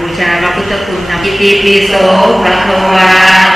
บูชาพระพุทธคุณนำกิติปิโสภะคะวา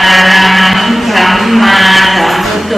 อะระหังสัมมาสัมพุทโธ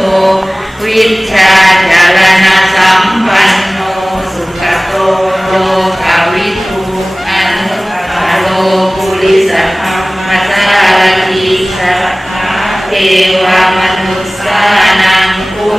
วิชชาจารณะสัมปันโนสุขโตโลกาวิทูอันุตตโลปุริสธรรมสารติสัทธาเทวมนุสสานังพุ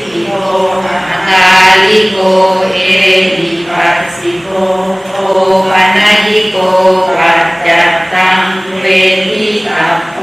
ติโกอาตาลิโกเอหิปัสสิโกโอปัญญิโกปัจจัตตังเวทิตัพโพ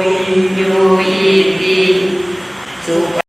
วินยูยิติสุป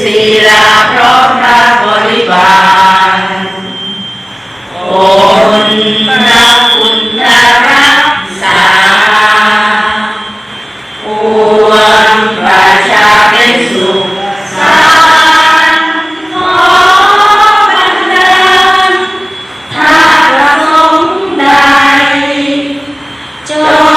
ศิลาพร้อมพระบริบาล